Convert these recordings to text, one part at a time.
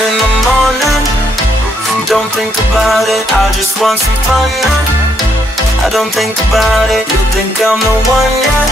in the morning. Don't think about it, I just want some fun I don't think about it, you think I'm the one, yeah.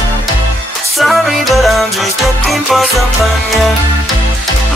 Sorry, but I'm just looking for some fun, yeah.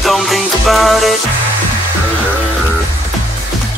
Don't think about it.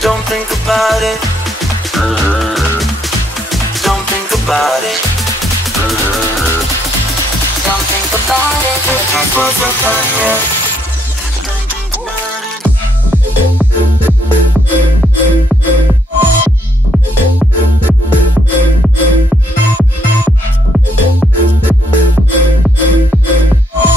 Don't think about it. Don't think about it. Don't think about it Just for some fun, yeah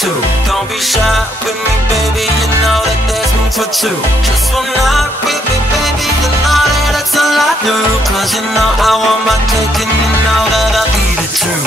too. Don't be shy with me, baby, you know that there's room for two. Just one night with me, baby You know that it's a lot new Cause you know I want my cake And you know that I eat it too.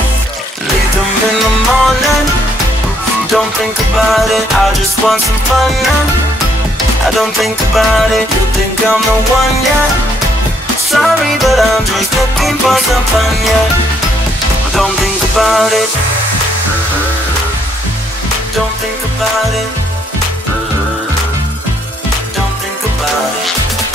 Leave them in the morning. Don't think about it I just want some fun. I don't think about it You think I'm the one, yeah. Sorry, but I'm just looking about